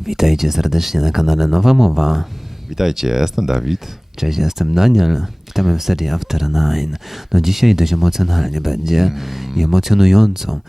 Witajcie serdecznie na kanale Nowa Mowa. Witajcie, ja jestem Dawid. Cześć, jestem Daniel. Witamy w serii After Nine. No dzisiaj dość emocjonalnie będzie i emocjonująco.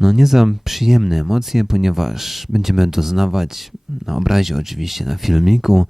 No nie za przyjemne emocje, ponieważ będziemy doznawać na obrazie oczywiście, na filmiku,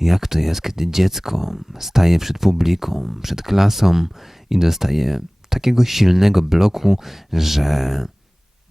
jak to jest, kiedy dziecko staje przed publiką, przed klasą i dostaje takiego silnego bloku, że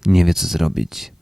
nie wie co zrobić.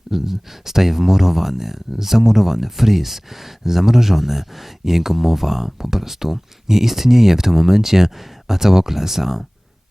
Staje wmurowany, zamurowany, fryz, zamrożony. Jego mowa po prostu nie istnieje w tym momencie, a cała klasa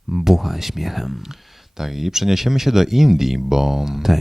bucha śmiechem. Tak, i przeniesiemy się do Indii, bo Tak.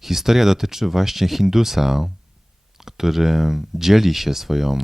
historia dotyczy właśnie Hindusa, który dzieli się swoją,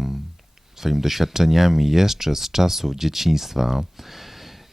swoimi doświadczeniami jeszcze z czasów dzieciństwa.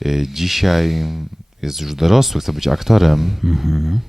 Y, Dzisiaj jest już dorosły, chce być aktorem, Mhm.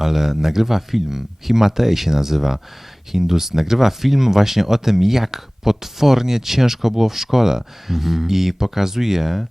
Ale nagrywa film. Himatei się nazywa. Hindus nagrywa film właśnie o tym, jak potwornie ciężko było w szkole. Mhm. I pokazuje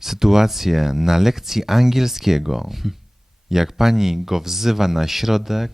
sytuację na lekcji angielskiego, jak pani go wzywa na środek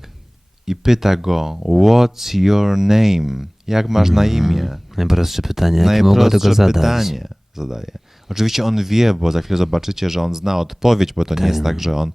i pyta go, What's your name? Jak masz na imię? Najprostsze pytanie, mogła tego Najprostsze zadać? pytanie zadaje. Oczywiście on wie, bo za chwilę zobaczycie, że on zna odpowiedź, bo to nie jest Tak. tak, że on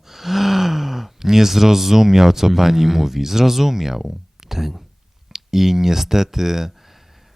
nie zrozumiał, co pani Mhm. mówi. Zrozumiał. Tak. I niestety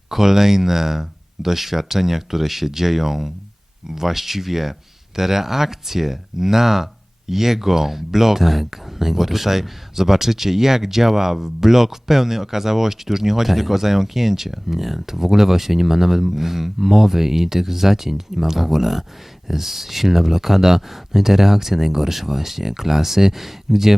kolejne doświadczenia, które się dzieją, właściwie te reakcje na jego blog, Tak, bo najgorsze. tutaj zobaczycie, jak działa w blog w pełnej okazałości. Tu już nie chodzi Tak. tylko o zająknięcie. Nie, to w ogóle właśnie nie ma nawet Mhm. mowy i tych zacięć nie ma w Tak. ogóle. Jest silna blokada, no i te reakcje najgorsze właśnie klasy, gdzie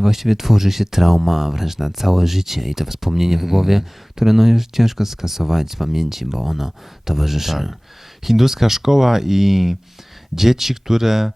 właściwie tworzy się trauma wręcz na całe życie i to wspomnienie w Mhm. głowie, które no już ciężko skasować z pamięci, bo ono towarzyszy. Tak. Hinduska szkoła i dzieci, które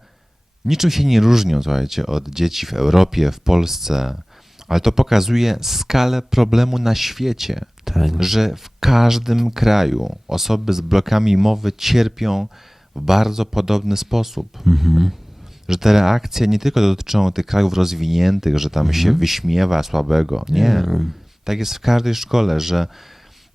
niczym się nie różnią, słuchajcie, od dzieci w Europie, w Polsce, ale to pokazuje skalę problemu na świecie. Tak. że w każdym kraju osoby z blokami mowy cierpią w bardzo podobny sposób. Mhm. Że te reakcje nie tylko dotyczą tych krajów rozwiniętych, że tam się wyśmiewa słabego. Nie. Mm. Tak jest w każdej szkole, że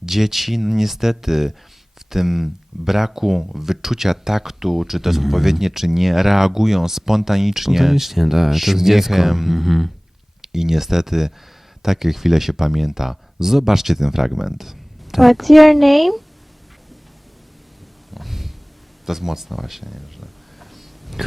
dzieci no niestety w tym braku wyczucia taktu, czy to jest odpowiednie, czy nie, reagują spontanicznie Spontanicznie, tak. Śmiechem. Mhm. i niestety takie chwile się pamięta. Zobaczcie ten fragment. Tak. What's your name? To jest mocne właśnie, nie? że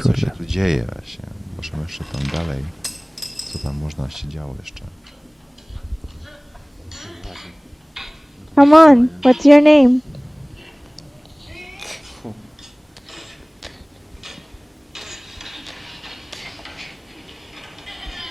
co się Kurde. tu dzieje właśnie. Możemy jeszcze tam dalej, co tam można się działo jeszcze. Come on, what's your name?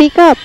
Speak up.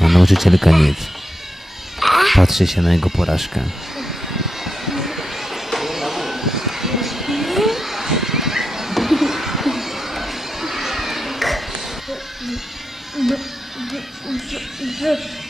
A nauczycielka nic. Patrzy się na jego porażkę.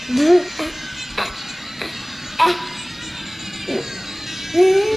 No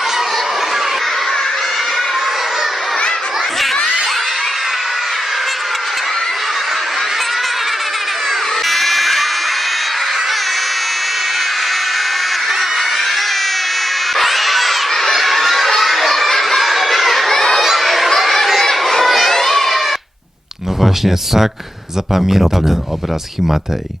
właśnie, Jezu. tak zapamiętał Okropne. ten obraz Himatei.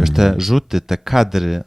Wiesz, te rzuty, te kadry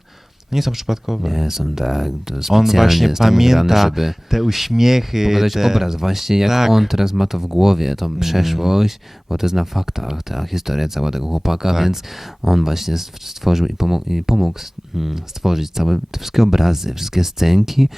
nie są przypadkowe. Nie, są tak. To On właśnie grane, pamięta żeby te uśmiechy. pokazać te... obraz właśnie, jak tak. on teraz ma to w głowie, tą Mhm. przeszłość, bo to jest na faktach ta historia cała tego chłopaka, Tak. więc on właśnie stw- stworzył i pomógł, i pomógł mm, stworzyć całe te wszystkie obrazy, wszystkie scenki,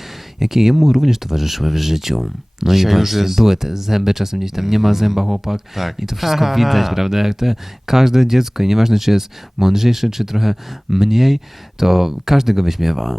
jakie jemu również towarzyszyły w życiu. No Dzisiaj i właśnie, jest... były te zęby, czasem gdzieś tam nie ma mm-hmm. zęba chłopak tak. i to wszystko Aha. widać, prawda? Jak te, każde dziecko, i nieważne czy jest mądrzejsze, czy trochę mniej, to każdy go wyśmiewa.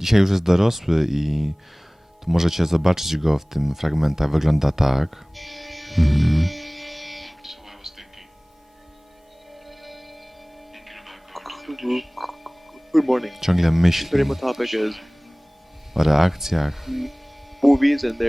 Dzisiaj już jest dorosły i tu możecie zobaczyć go w tym fragmentach. Wygląda tak. Mhm. Ciągle myśli o reakcjach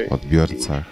odbiorcach.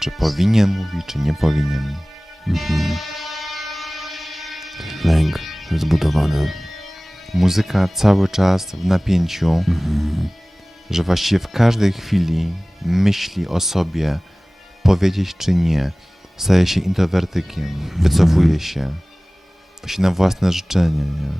Czy powinien mówić, czy nie powinien. Mhm. Lęk zbudowany. Muzyka cały czas w napięciu, Mhm. że właściwie w każdej chwili myśli o sobie, powiedzieć czy nie. Staje się introwertykiem, wycofuje się. Właśnie na własne życzenie, nie?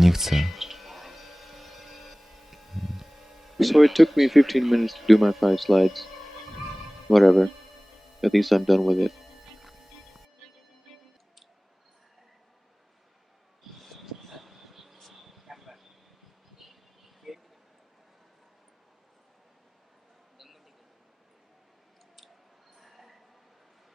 Nie chce. So it took me 15 minutes to do my five slides. Whatever. At least I'm done with it.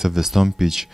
Chce wystąpić,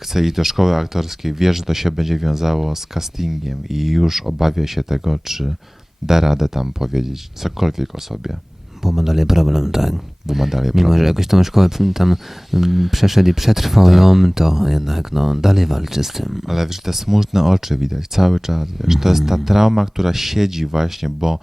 chce iść do szkoły aktorskiej, wie, że to się będzie wiązało z castingiem i już obawia się tego, czy da radę tam powiedzieć cokolwiek o sobie, Bo ma dalej problem, tak. bo ma dalej Mimo, problem. że jakoś tą szkołę tam mm, przeszedł i przetrwał Tak. ją, to jednak no, dalej walczy z tym. Ale wiesz, te smutne oczy widać cały czas, wiesz, to jest ta Mhm. trauma, która siedzi właśnie, bo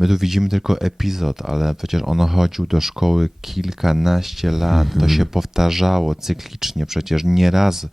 my tu widzimy tylko epizod, ale przecież on chodził do szkoły kilkanaście lat, to Mhm. się powtarzało cyklicznie, przecież nieraz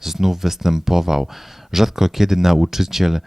znów występował. Rzadko kiedy nauczyciel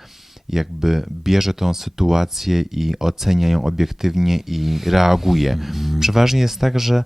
jakby bierze tą sytuację i ocenia ją obiektywnie i reaguje. Mhm. Przeważnie jest tak, że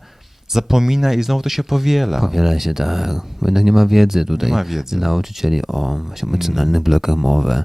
zapomina i znowu to się powiela. Powiela się tak, jednak nie ma wiedzy tutaj Nie ma wiedzy. Nauczycieli o właśnie emocjonalnych blokach mowy.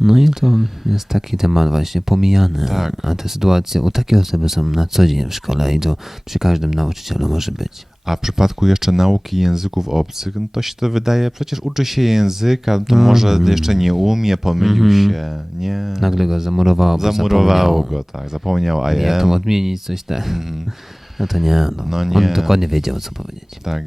No i to jest taki temat właśnie pomijany. Tak. A te sytuacje u takiej osoby są na co dzień w szkole i to przy każdym nauczycielu może być. A w przypadku jeszcze nauki języków obcych, no to się to wydaje, przecież uczy się języka, no to Mhm. może jeszcze nie umie, pomylił Mhm. się, nie. Nagle go zamurowało, Zamurowało go, tak, zapomniał I Jak to am. odmienić coś tak. Mhm. No to nie, no. No nie. On dokładnie wiedział, co powiedzieć. Tak,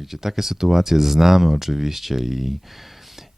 gdzie takie sytuacje znamy oczywiście i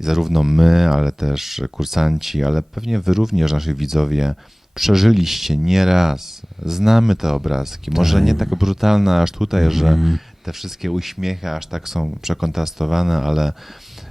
zarówno my, ale też kursanci, ale pewnie wy również, nasi widzowie, przeżyliście nieraz. Znamy te obrazki. Może nie tak brutalne aż tutaj, że Mhm. te wszystkie uśmiechy aż tak są przekontrastowane, ale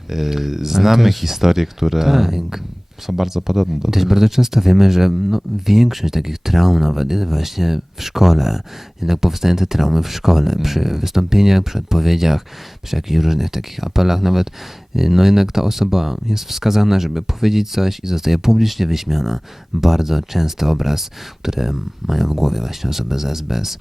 y, znamy też- historie, które Tak. Są bardzo podobne do I też bardzo często wiemy, że no, większość takich traum nawet jest właśnie w szkole. Jednak powstają te traumy w szkole, przy Mhm. wystąpieniach, przy odpowiedziach, przy jakichś różnych takich apelach nawet. y, No jednak ta osoba jest wskazana, żeby powiedzieć coś i zostaje publicznie wyśmiana. Bardzo często obraz, który mają w głowie właśnie osoby z SBS.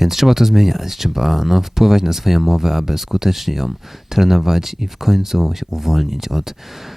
Więc trzeba to zmieniać, trzeba no, wpływać na swoją mowę, aby skutecznie ją trenować i w końcu się uwolnić od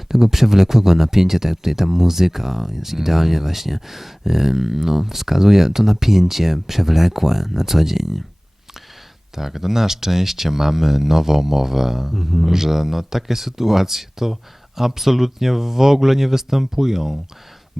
tego przewlekłego napięcia, tak jak tutaj ta muzyka jest Mhm. idealnie właśnie, no, wskazuje to napięcie przewlekłe na co dzień. Tak, no na szczęście mamy nową mowę, Mhm. że no takie sytuacje to absolutnie w ogóle nie występują,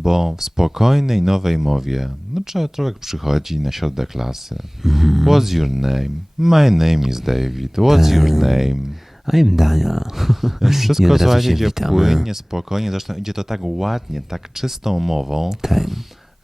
bo w spokojnej nowej mowie, no człowiek przychodzi na środek klasy, Mhm. what's your name? My name is David, what's your Tak. name? I'm Dania. Wszystko słuchajcie idzie witamy. płynnie, spokojnie, zresztą idzie to tak ładnie, tak czystą mową, Tak.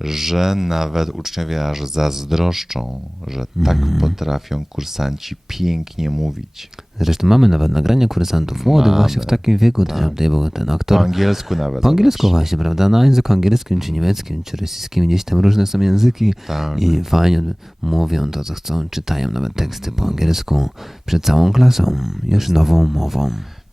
Że nawet uczniowie aż zazdroszczą, że tak Mhm. potrafią kursanci pięknie mówić. Zresztą mamy nawet nagrania kursantów młodych właśnie w takim wieku, Tak. tutaj był ten Po aktor. angielsku nawet. Po angielsku zobacz. właśnie, prawda? Na języku angielskim, czy niemieckim, czy rosyjskim, gdzieś tam różne są języki Tak. i fajnie mówią to, co chcą, czytają nawet teksty po angielsku przed całą klasą, już nową mową.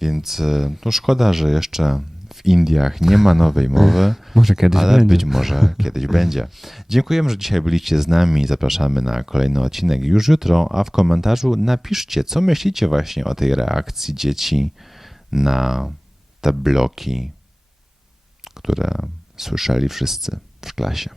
Więc e, no szkoda, że jeszcze w Indiach nie ma nowej mowy, Może kiedyś ale będzie. być może kiedyś będzie. Dziękujemy, że dzisiaj byliście z nami. Zapraszamy na kolejny odcinek już jutro, a w komentarzu napiszcie, co myślicie właśnie o tej reakcji dzieci na te bloki, które słyszeli wszyscy w klasie.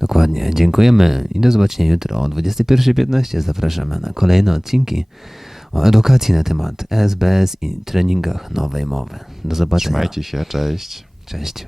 Dokładnie. Dziękujemy i do zobaczenia jutro o 21.15. Zapraszamy na kolejne odcinki o edukacji na temat SBS i treningach nowej mowy. Do zobaczenia. Trzymajcie się, cześć. Cześć.